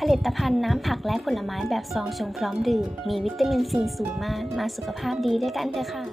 ผลิตภัณฑ์น้ำผักและผลไม้แบบซองชงพร้อมดื่ม มีวิตามินซีสูงมาก มาสุขภาพดีด้วยกันเถอะค่ะ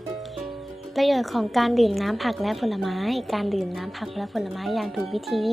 ประโยชน์ของการดื่มน้ำผักและผลไม้ การดื่มน้ำผักและผลไม้อย่างถูกวิธี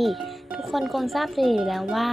ทุกคนคงทราบดีอยู่แล้วว่า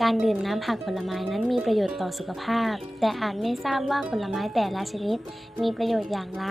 การดื่มน้ำผักผลไม้นั้นมีประโยชน์ต่อสุขภาพ แต่อาจไม่ทราบว่าผลไม้แต่ละชนิด มีประโยชน์อย่างไร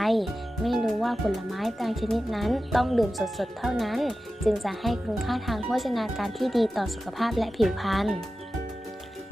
ไม่รู้ว่าผลไม้ต่างชนิดนั้นต้องดื่มสดๆเท่านั้น จึงจะให้คุณค่าทางโภชนาการที่ดีต่อสุขภาพและผิวพรรณ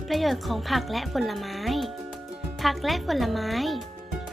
ประโยชน์ของผักและผลไม้ ผักและผลไม้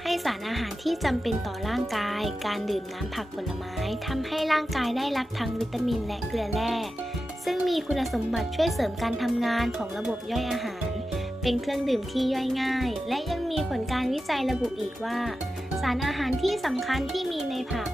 ให้สารอาหารที่จำเป็นต่อร่างกาย การดื่มน้ำผักผลไม้ทำให้ร่างกายได้รับทั้งวิตามินและเกลือแร่ ซึ่งมีคุณสมบัติช่วยเสริมการทำงานของระบบย่อยอาหาร เป็นเครื่องดื่มที่ย่อยง่าย และยังมีผลการวิจัยระบุอีกว่า สารอาหารที่สำคัญที่มีในผัก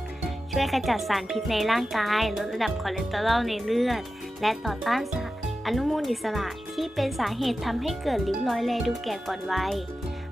ช่วยขจัดสารพิษในร่างกาย ลดระดับคอเลสเตอรอลในเลือด และต่อต้านสาร อนุมูลอิสระที่เป็นสาเหตุทำให้เกิดริ้วรอยแลดูแก่ก่อนวัย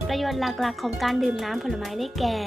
ประโยชน์หลักๆ ของการดื่มน้ำผลไม้ได้แก่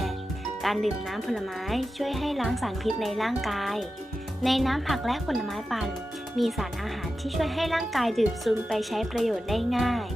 การดื่มน้ำผลไม้ช่วยให้ล้างสารพิษในร่างกาย ในน้ำผักและผลไม้ปั่น มีสารอาหารที่ช่วยให้ร่างกายดื่มซึมไปใช้ประโยชน์ได้ง่าย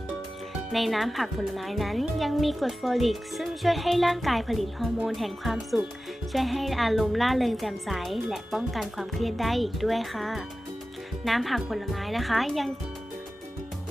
ในน้ำผักผลไม้นั้นยังมีกรดโฟลิก ซึ่งช่วยให้ร่างกายผลิตฮอร์โมนแห่งความสุข ช่วยให้อารมณ์ร่าเริงแจ่มใส และป้องกันความเครียดได้อีกด้วยค่ะ น้ำผักผลไม้นะคะ ยัง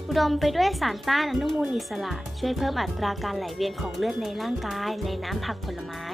อุดมไปด้วยสารต้านอนุมูลอิสระ ช่วยเพิ่มอัตราการไหลเวียนของเลือดในร่างกาย ในน้ำผักผลไม้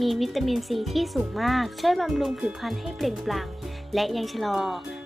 มีวิตามินซีที่สูงมาก ช่วยบำรุงผิวพรรณให้เปล่งปลั่ง และยังชะลอ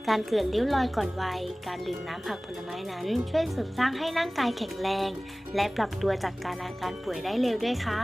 การเกิดริ้วรอยก่อนวัย การดื่มน้ำผักผลไม้นั้น ช่วยเสริมสร้างให้ร่างกายแข็งแรง และปรับตัวจากการอาการป่วยได้เร็วด้วยค่ะ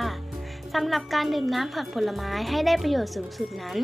สำหรับการดื่มน้ำผักผลไม้ให้ได้ประโยชน์สูงสุดนั้น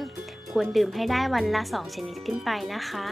ควรดื่มให้ได้วันละ 2 ชนิดขึ้นไปนะคะ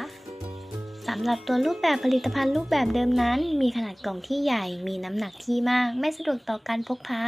สำหรับตัวรูปแบบผลิตภัณฑ์รูปแบบเดิมนั้น มีขนาดกล่องที่ใหญ่ มีน้ำหนักที่มาก ไม่สะดวกต่อการพกพา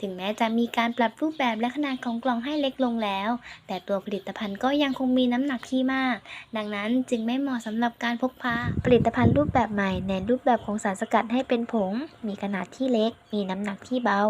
ถึงแม้จะมีการปรับรูปแบบและขนาดของกล่องให้เล็กลงแล้ว แต่ตัวผลิตภัณฑ์ก็ยังคงมีน้ำหนักที่มาก ดังนั้นจึงไม่เหมาะสำหรับการพกพา ผลิตภัณฑ์รูปแบบใหม่ในรูปแบบของสารสกัดให้เป็นผง มีขนาดที่เล็ก มีน้ำหนักที่เบา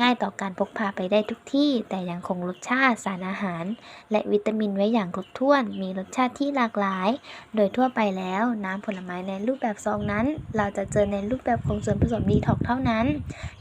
ง่ายต่อการพกพาไปได้ทุกที่ แต่ยังคงรสชาติสารอาหาร และวิตามินไว้อย่างครบถ้วน มีรสชาติที่หลากหลาย โดยทั่วไปแล้วน้ำผลไม้ในรูปแบบซองนั้น เราจะเจอในรูปแบบของส่วนผสมดีท็อกเท่านั้น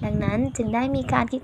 ดังนั้นจึงได้มีการคิด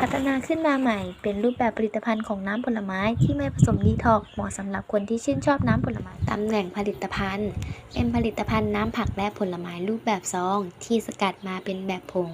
พัฒนาขึ้นมาใหม่ เป็นรูปแบบผลิตภัณฑ์ของน้ำผลไม้ที่ไม่ผสมดีท็อกเหมาะสำหรับคนที่ชื่นชอบน้ำผลไม้ตำแหน่งผลิตภัณฑ์ เป็นผลิตภัณฑ์น้ำผักและผลไม้รูปแบบซอง ที่สกัดมาเป็นแบบผง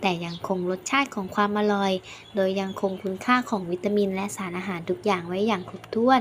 แต่ยังคงรสชาติของความความอร่อย โดยยังคงคุณค่าของวิตามิน และสารอาหารทุกอย่างไว้อย่างครบถ้วน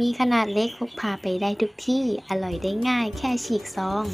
มีขนาดเล็กพกพาไปได้ทุกที่ อร่อยได้ง่าย แค่ฉีกซอง